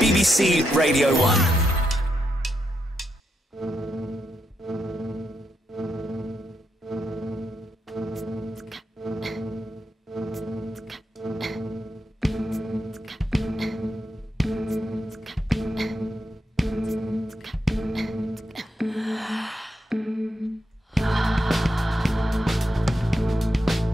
BBC Radio 1.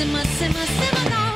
simmer, simmer, simmer down.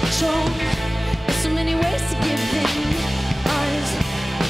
Control. Mm. There's so many ways to give in. Eyes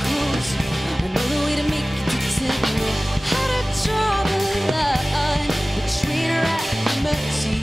closed. Another way to make it continue. How to draw the line between her at mercy.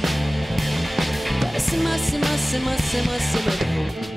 Gotta simmer, simmer, simmer, simmer, simmer.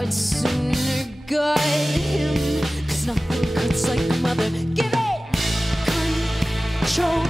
I'd sooner guide him. Cause nothing cuts like a mother. Give it control.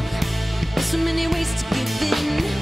There's so many ways to give in.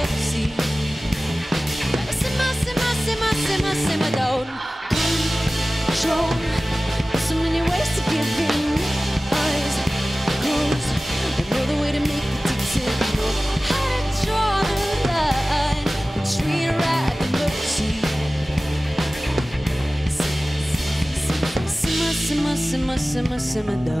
simmer, simmer, simmer dough.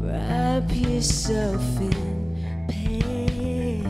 Wrap yourself in paper.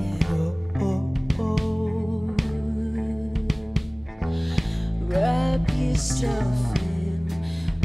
Wrap yourself in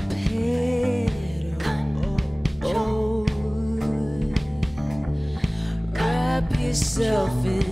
paper. Wrap yourself in.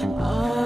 Oh.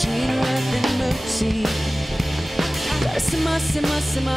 chain. Sima, sima, sima.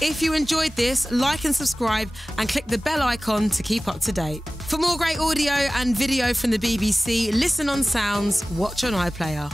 If you enjoyed this, like and subscribe and click the bell icon to keep up to date. For more great audio and video from the BBC, listen on Sounds, watch on iPlayer.